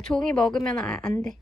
종이 먹으면 아, 안 돼.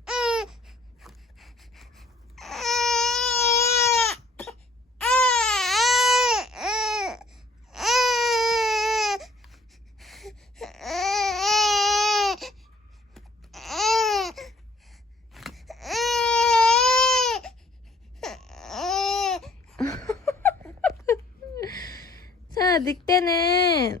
자, 늑대는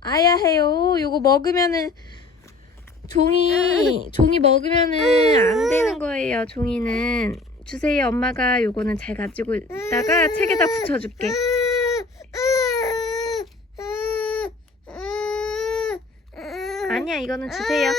아야 해요. 요거 먹으면은 종이 종이 먹으면은 안 되는 거예요. 종이는 주세요. 엄마가 요거는 잘 가지고 있다가 책에다 붙여줄게. 아니야, 이거는 주세요.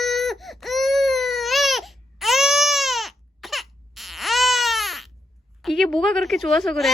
이게 뭐가 그렇게 좋아서 그래?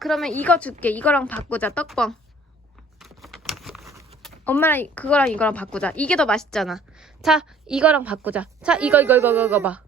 그러면 이거 줄게. 이거랑 바꾸자. 떡뻥. 엄마랑 이- 그거랑 이거랑 바꾸자. 이게 더 맛있잖아. 자, 이거랑 바꾸자. 자, 이거 이거 이거 이거, 이거 봐.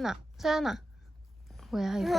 서연아, 서연아. 뭐야 이거?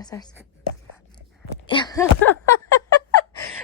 알았어.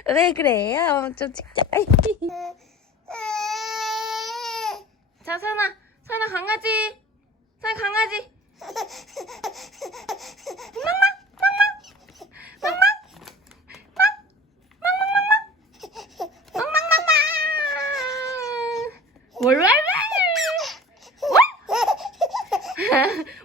왜 그래요? 좀 찍자. 자, 선아, 선아 강아지, 선아 강아지. 월월월!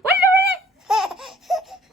월월월!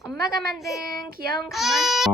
엄마가 귀여운 강아지.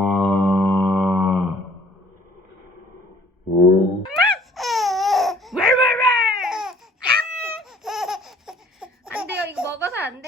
안.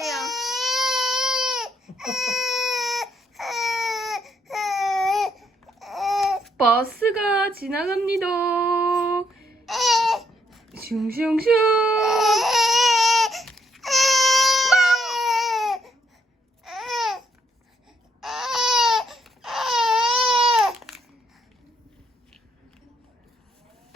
버스가 지나갑니다. 슝슝슝.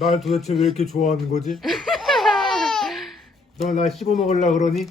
날 도대체 왜 이렇게 좋아하는 거지? 너나 씹어 먹으려 그러니?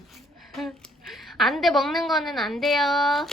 안 돼, 먹는 거는 안 돼요.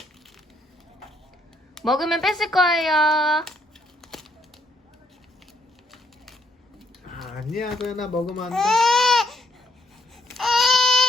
먹으면 뺏을 거예요. 아니야, 소연아 먹으면 안 돼.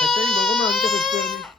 백단이 먹으면 안 돼, 백단이.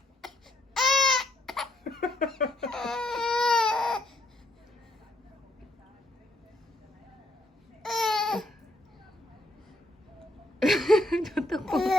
저 떡볶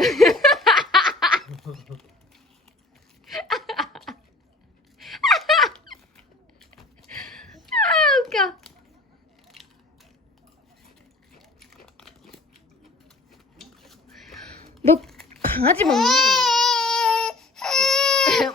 이. 아 웃겨. 너 강아지 먹니?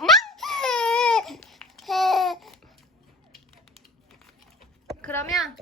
막! 그러면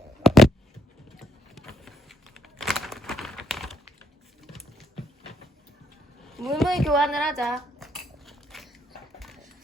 물물 교환을 하자.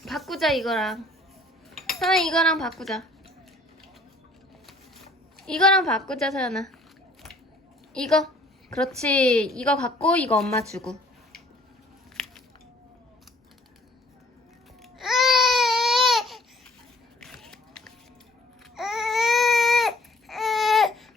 바꾸자 이거랑. 서연아 이거랑 바꾸자. 이거랑 바꾸자 서연아. 이거. 그렇지. 이거 갖고 이거 엄마 주고.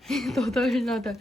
너덜너덜.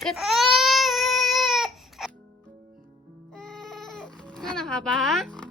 끝. 하나 봐봐.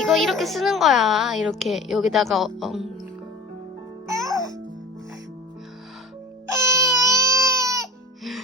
이거 이렇게 쓰는 거야. 이렇게 여기다가 어, 어.